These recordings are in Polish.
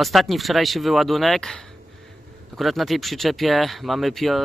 Ostatni wczorajszy wyładunek. Akurat na tej przyczepie mamy pio...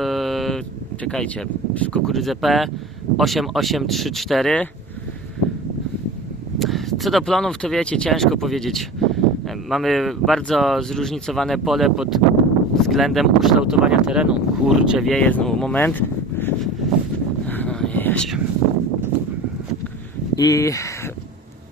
czekajcie, kukurydzę P 8834. Co do plonów, to wiecie, ciężko powiedzieć. Mamy bardzo zróżnicowane pole pod względem ukształtowania terenu. Kurczę, wieje znowu, moment. O, Jezu. I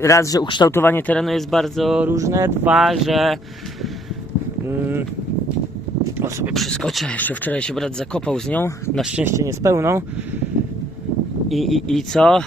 raz, że ukształtowanie terenu jest bardzo różne, dwa, że mm, o sobie przeskoczę, jeszcze wczoraj się brat zakopał z nią, na szczęście nie z pełną. I, i, i co?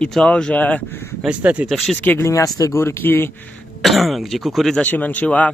I to, że no niestety te wszystkie gliniaste górki, gdzie kukurydza się męczyła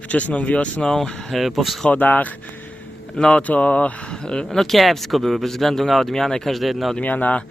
wczesną wiosną, e, po wschodach, no to e, no kiepsko były, bez względu na odmianę, każda jedna odmiana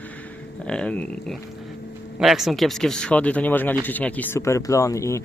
no jak są kiepskie wschody, to nie można liczyć na jakiś super plon i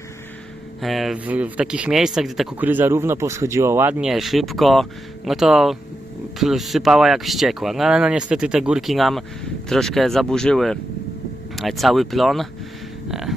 e, w, w takich miejscach, gdy ta kukurydza równo powschodziła ładnie, szybko, no to sypała jak wściekła. No ale no niestety te górki nam troszkę zaburzyły e, cały plon. E,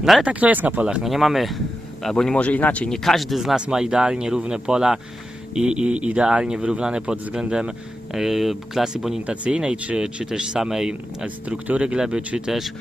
No ale tak to jest na polach, no nie mamy, albo nie może inaczej, nie każdy z nas ma idealnie równe pola i, i idealnie wyrównane pod względem e, klasy bonitacyjnej, czy, czy też samej struktury gleby, czy też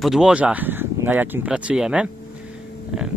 podłoża, na jakim pracujemy. E,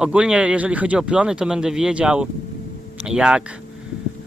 Ogólnie, jeżeli chodzi o plony, to będę wiedział, jak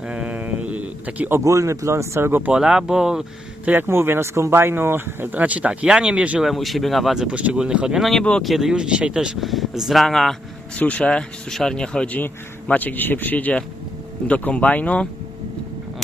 e, taki ogólny plon z całego pola, bo to jak mówię, no z kombajnu, to znaczy tak, ja nie mierzyłem u siebie na wadze poszczególnych odmian, no nie było kiedy, już dzisiaj też z rana suszę, suszarnia chodzi, Maciek dzisiaj przyjedzie do kombajnu,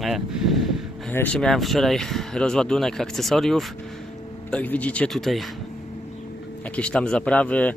e, jeszcze miałem wczoraj rozładunek akcesoriów, jak widzicie tutaj jakieś tam zaprawy,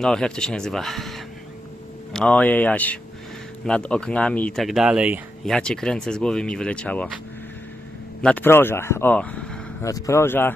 no jak to się nazywa, ojej Jaś, nad oknami i tak dalej, ja cię kręcę z głowy mi wyleciało, nadproża, o, nadproża,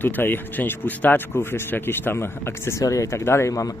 tutaj część pustaczków, jeszcze jakieś tam akcesoria i tak dalej, mam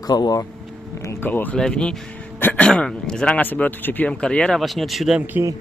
koło, koło chlewni, z rana sobie odczepiłem kariera właśnie od siódemki,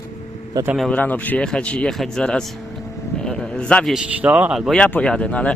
tata miał rano przyjechać i jechać zaraz zawieść to, albo ja pojadę, no ale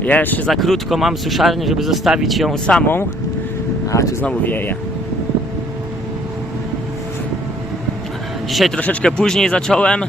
ja jeszcze za krótko mam suszarnię, żeby zostawić ją samą, a tu znowu wieje. Dzisiaj troszeczkę później zacząłem,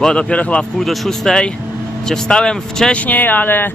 bo dopiero chyba w pół do szóstej. Gdzie wstałem wcześniej, ale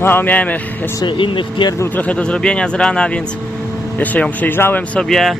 no, miałem jeszcze innych pierdół trochę do zrobienia z rana, więc jeszcze ją przejrzałem sobie.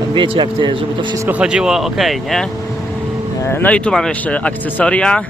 Jak wiecie jak to jest, żeby to wszystko chodziło ok, nie? No i tu mam jeszcze akcesoria.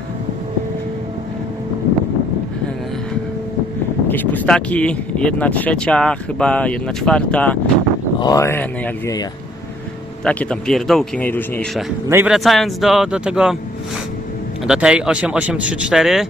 E, Jakieś pustaki, jedna trzecia, chyba jedna czwarta. Ojej, no jak wieje. Takie tam pierdołki najróżniejsze. No i wracając do, do tego, do tej 8834,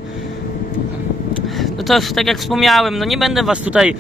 no to tak jak wspomniałem, no nie będę was tutaj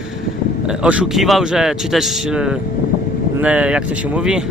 e, oszukiwał, że czy też e, jak to się mówi,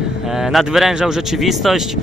nadwyrężał rzeczywistość,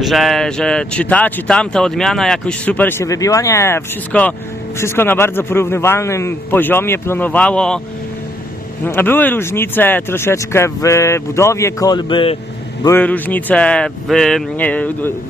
że, że czy ta, czy tamta odmiana jakoś super się wybiła. Nie, wszystko, wszystko na bardzo porównywalnym poziomie plonowało. Były różnice troszeczkę w budowie kolby, były różnice w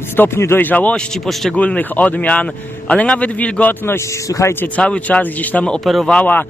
stopniu dojrzałości poszczególnych odmian, ale nawet wilgotność, słuchajcie, cały czas gdzieś tam operowała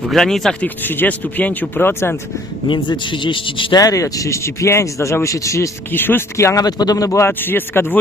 w granicach tych 35%, między 34 a 35, zdarzały się 36, a nawet podobno była 32,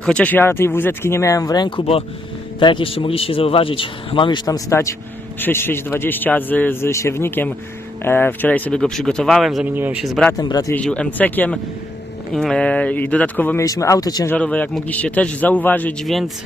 chociaż ja tej WZ nie miałem w ręku, bo tak jak jeszcze mogliście zauważyć, mam już tam stać 6620 z, z siewnikiem. E, wczoraj sobie go przygotowałem, zamieniłem się z bratem, brat jeździł MC-kiem e, i dodatkowo mieliśmy auto ciężarowe, jak mogliście też zauważyć, więc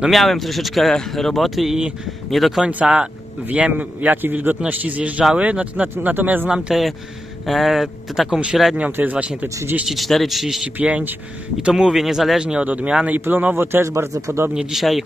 no miałem troszeczkę roboty i nie do końca wiem, jakie wilgotności zjeżdżały, nat, nat, natomiast znam te, te taką średnią, to jest właśnie te 34-35 i to mówię, niezależnie od odmiany. I plonowo też bardzo podobnie. Dzisiaj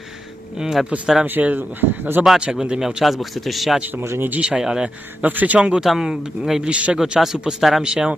mm, postaram się, no zobaczę jak będę miał czas, bo chcę też siać, to może nie dzisiaj, ale no w przeciągu tam najbliższego czasu postaram się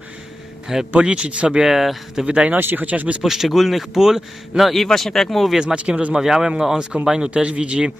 policzyć sobie te wydajności chociażby z poszczególnych pól. No i właśnie tak jak mówię, z Maćkiem rozmawiałem, no on z kombajnu też widzi,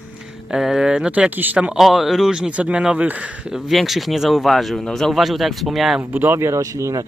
e, no to jakichś tam o, różnic odmianowych większych nie zauważył. No, zauważył, tak jak wspomniałem, w budowie roślin, e,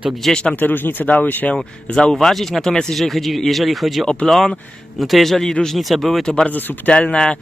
to gdzieś tam te różnice dały się zauważyć, natomiast jeżeli chodzi, jeżeli chodzi o plon, no to jeżeli różnice były, to bardzo subtelne,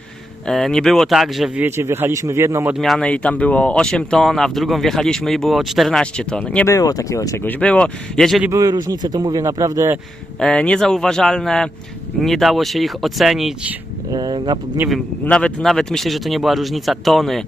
E, Nie było tak, że wiecie, wjechaliśmy w jedną odmianę i tam było 8 ton, a w drugą wjechaliśmy i było 14 ton. Nie było takiego czegoś. Było, jeżeli były różnice, to mówię naprawdę e, niezauważalne, nie dało się ich ocenić. E, nie wiem, nawet, nawet myślę, że to nie była różnica tony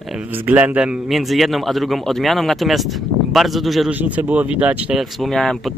e, względem między jedną a drugą odmianą, natomiast bardzo duże różnice było widać, tak jak wspomniałem, pod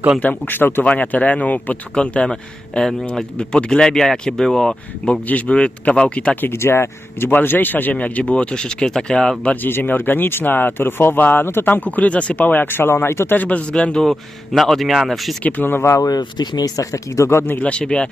kątem ukształtowania terenu, pod kątem em, podglebia, jakie było, bo gdzieś były kawałki takie, gdzie, gdzie była lżejsza ziemia, gdzie było troszeczkę taka bardziej ziemia organiczna, torfowa, no to tam kukurydza sypała jak szalona i to też bez względu na odmianę. Wszystkie plonowały w tych miejscach takich dogodnych dla siebie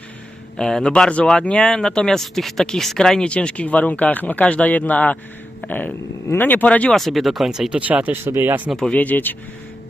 E, No bardzo ładnie, natomiast w tych takich skrajnie ciężkich warunkach, no każda jedna no nie poradziła sobie do końca i to trzeba też sobie jasno powiedzieć,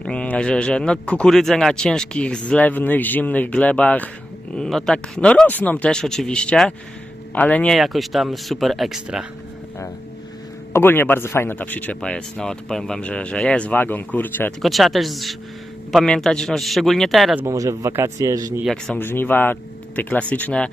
mm, że, że no kukurydze na ciężkich, zlewnych, zimnych glebach, no tak, no rosną też oczywiście, ale nie jakoś tam super ekstra. E, Ogólnie bardzo fajna ta przyczepa jest, no to powiem wam, że, że jest wagon, kurczę, tylko trzeba też pamiętać, no, szczególnie teraz, bo może w wakacje, jak są żniwa, te klasyczne,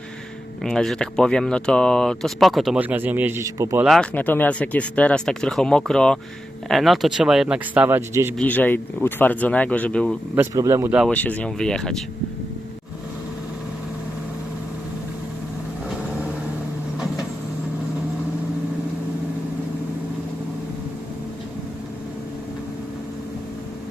że tak powiem, no to, to spoko, to można z nią jeździć po polach, natomiast jak jest teraz tak trochę mokro, e, no to trzeba jednak stawać gdzieś bliżej utwardzonego, żeby bez problemu dało się z nią wyjechać.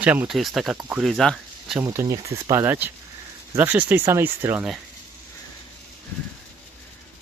Czemu to jest taka kukurydza? Czemu to nie chce spadać? Zawsze z tej samej strony.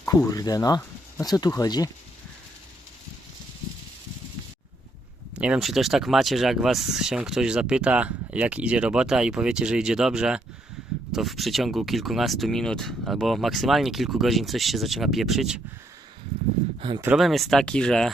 Kurde no. O co tu chodzi? Nie wiem, czy też tak macie, że jak was się ktoś zapyta, jak idzie robota i powiecie, że idzie dobrze, to w przeciągu kilkunastu minut albo maksymalnie kilku godzin coś się zaczyna pieprzyć. Problem jest taki, że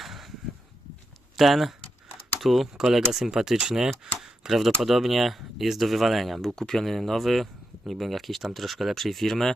ten tu kolega sympatyczny prawdopodobnie jest do wywalenia. Był kupiony nowy, niby jakiejś tam troszkę lepszej firmy.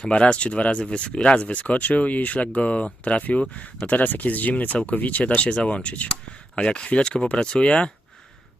Chyba raz czy dwa razy wysk- raz wyskoczył i szlak go trafił. No teraz jak jest zimny całkowicie da się załączyć. Ale jak chwileczkę popracuje,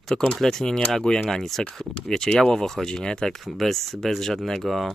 to kompletnie nie reaguje na nic. Tak wiecie, jałowo chodzi, nie? Tak bez, bez żadnego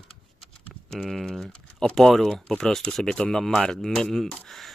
mm, oporu po prostu sobie to ma- mar,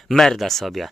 merda sobie.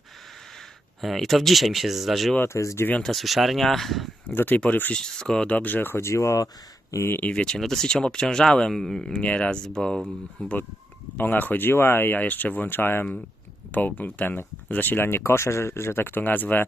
E, I to dzisiaj mi się zdarzyło, to jest dziewiąta suszarnia. Do tej pory wszystko dobrze chodziło i, i wiecie, no dosyć ją obciążałem nieraz, bo, bo ona chodziła, a ja jeszcze włączałem po ten zasilanie kosza, że, że tak to nazwę.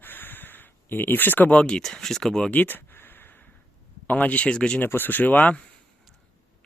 I, I wszystko było git, wszystko było git. Ona dzisiaj z godzinę posuszyła.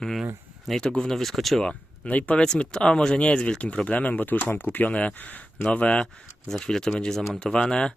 Mm, No i to gówno wyskoczyło. No i powiedzmy, to może nie jest wielkim problemem, bo tu już mam kupione nowe. Za chwilę to będzie zamontowane.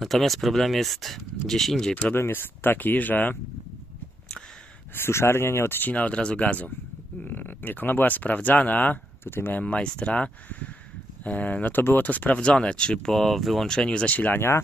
Natomiast problem jest gdzieś indziej. Problem jest taki, że suszarnia nie odcina od razu gazu. Mm, Jak ona była sprawdzana, tutaj miałem majstra, e, no to było to sprawdzone, czy po wyłączeniu zasilania,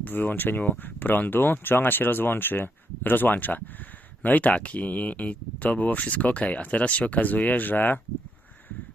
wyłączeniu prądu, czy ona się rozłączy, rozłącza. No i tak, i, i- to było wszystko ok. A teraz się okazuje, że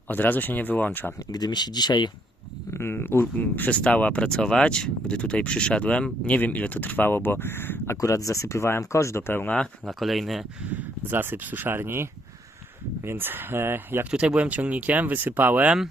od razu się nie wyłącza. Gdy mi się dzisiaj mm, przestała pracować, gdy tutaj przyszedłem, nie wiem ile to trwało, bo akurat zasypywałem kosz do pełna na kolejny zasyp suszarni. Więc e, jak tutaj byłem ciągnikiem, wysypałem,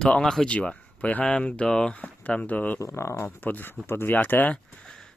to ona chodziła. Pojechałem do tam do no, pod, pod wiatę,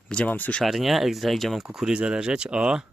gdzie mam suszarnię, e, gdzie mam kukurydzę leżeć, o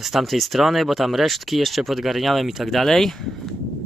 z tamtej strony, bo tam resztki jeszcze podgarniałem i tak dalej.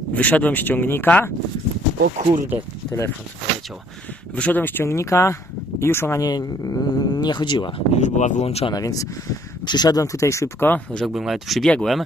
Wyszedłem z ciągnika. O kurde, telefon poleciał. Wyszedłem z ciągnika i już ona nie, nie chodziła. Już była wyłączona, więc przyszedłem tutaj szybko, jakbym nawet przybiegłem.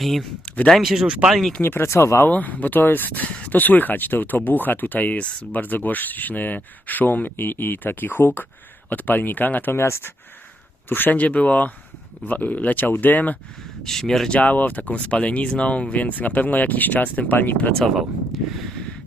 I wydaje mi się, że już palnik nie pracował, bo to jest, to słychać, to, to bucha, tutaj jest bardzo głośny szum i, i taki huk od palnika, natomiast tu wszędzie było, leciał dym, śmierdziało taką spalenizną, więc na pewno jakiś czas ten palnik pracował.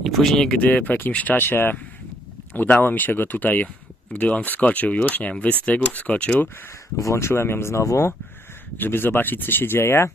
I później, gdy po jakimś czasie udało mi się go tutaj, gdy on wskoczył już, nie wiem, wystygł, wskoczył, włączyłem ją znowu, żeby zobaczyć co się dzieje,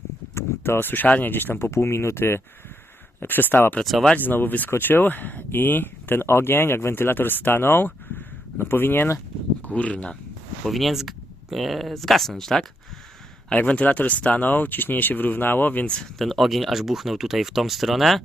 to suszarnia gdzieś tam po pół minuty przestała pracować, znowu wyskoczył i ten ogień, jak wentylator stanął, no powinien, kurna, powinien zgasnąć, tak? A jak wentylator stanął, ciśnienie się wyrównało, więc ten ogień aż buchnął tutaj w tą stronę.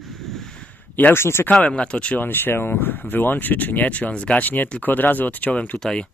Ja już nie czekałem na to, czy on się wyłączy, czy nie, czy on zgaśnie, tylko od razu odciąłem tutaj.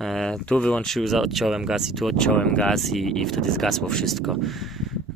E, tu wyłączył, za odciąłem gaz i tu odciąłem gaz i, i wtedy zgasło wszystko.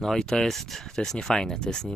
No i to jest, to jest niefajne. To jest,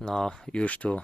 no już tu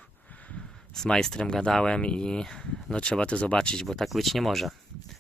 z majstrem gadałem i no trzeba to zobaczyć, bo tak być nie może.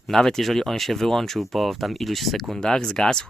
Nawet jeżeli on się wyłączył po tam iluś sekundach, zgasł,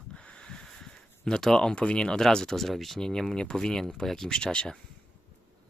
no to on powinien od razu to zrobić. Nie, nie, nie powinien po jakimś czasie.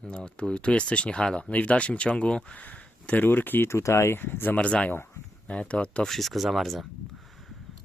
No tu, tu jest coś nie halo. No i w dalszym ciągu te rurki tutaj zamarzają. Nie? To, to wszystko zamarza.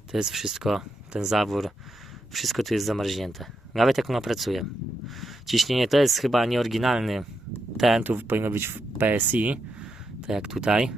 To jest wszystko, ten zawór, wszystko tu jest zamarznięte. Nawet jak ono pracuje. Ciśnienie to jest chyba nieoryginalny. Ten tu powinno być w PSI, tak jak tutaj.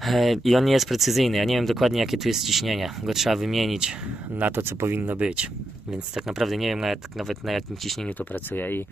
E, I on nie jest precyzyjny. Ja nie wiem dokładnie jakie tu jest ciśnienie. Go trzeba wymienić na to, co powinno być. Więc tak naprawdę nie wiem nawet, nawet na jakim ciśnieniu to pracuje. I,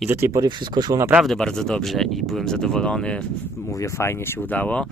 I do tej pory wszystko szło naprawdę bardzo dobrze i byłem zadowolony. Mówię, fajnie się udało.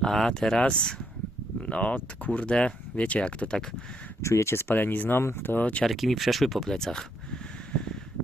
A teraz, no kurde, wiecie jak to tak czujecie spalenizną, to ciarki mi przeszły po plecach.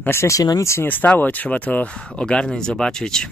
Na szczęście no nic się nie stało i trzeba to ogarnąć, zobaczyć.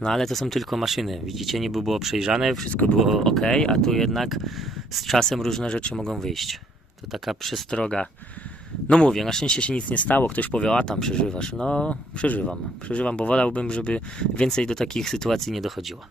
No ale to są tylko maszyny. Widzicie, niby było przejrzane, wszystko było ok, a tu jednak z czasem różne rzeczy mogą wyjść. To taka przestroga. No mówię, na szczęście się nic nie stało. Ktoś powie, a tam przeżywasz. No, przeżywam. Przeżywam, bo wolałbym, żeby więcej do takich sytuacji nie dochodziło.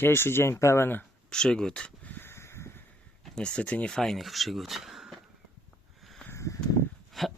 Dzisiejszy dzień pełen przygód. Niestety niefajnych przygód.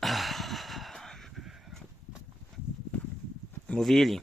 Mówili,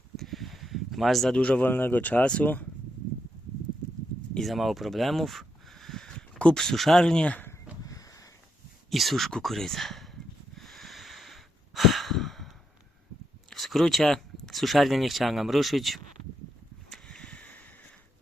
masz za dużo wolnego czasu i za mało problemów. Kup suszarnię i susz kukurydzę. W skrócie, suszarnia nie chciała nam ruszyć.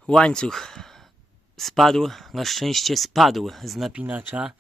Łańcuch spadł, na szczęście spadł z napinacza,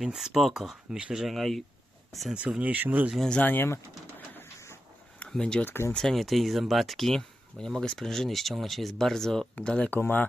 więc spoko. Myślę, że najsensowniejszym rozwiązaniem będzie odkręcenie tej zębatki, bo nie mogę sprężyny ściągnąć, jest bardzo daleko ma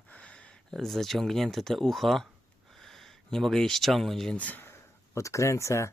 zaciągnięte te ucho. Nie mogę jej ściągnąć, więc odkręcę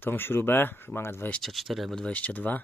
tą śrubę, chyba na 24 albo 22.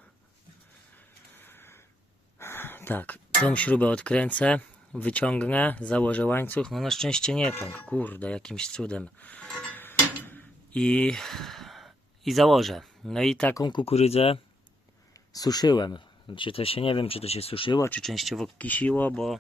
Tak, tą śrubę odkręcę, wyciągnę, założę łańcuch. No na szczęście nie pękł, kurde, jakimś cudem. I, I założę. No i taką kukurydzę suszyłem. Czy to się nie wiem, czy to się suszyło, czy częściowo kisiło, bo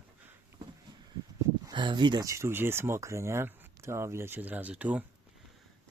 e, widać tu, gdzie jest mokre, nie? To widać od razu tu,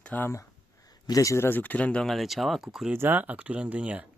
tam. Widać od razu, którędy ona leciała, kukurydza, a którędy nie.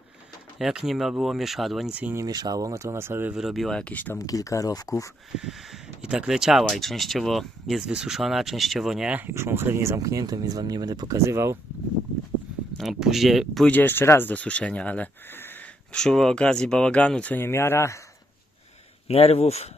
Jak nie ma było mieszadła, nic jej nie mieszało, no to ona sobie wyrobiła jakieś tam kilka rowków i tak leciała i częściowo jest wysuszona, częściowo nie. Już mam chętnie zamkniętą, więc wam nie będę pokazywał. No, pójdzie, pójdzie jeszcze raz do suszenia, ale przy okazji bałaganu co nie miara, nerwów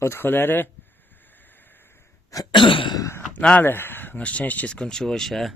od cholery. No ale na szczęście skończyło się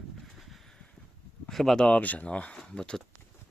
chyba dobrze, no, bo to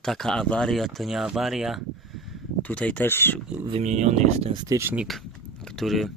taka awaria to nie awaria. Tutaj też wymieniony jest ten stycznik, który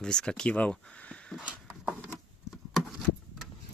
wyskakiwał.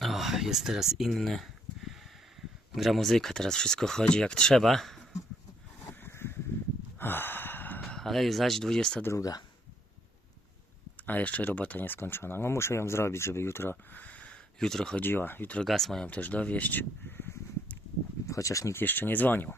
O, jest teraz inny. Gra muzyka, teraz wszystko chodzi jak trzeba. O, ale jest zaś 22. A jeszcze robota nieskończona. No muszę ją zrobić, żeby jutro, jutro chodziła. Jutro gaz mają też dowieść chociaż nikt jeszcze nie dzwonił.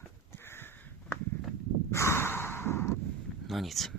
No nic.